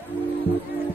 嗯。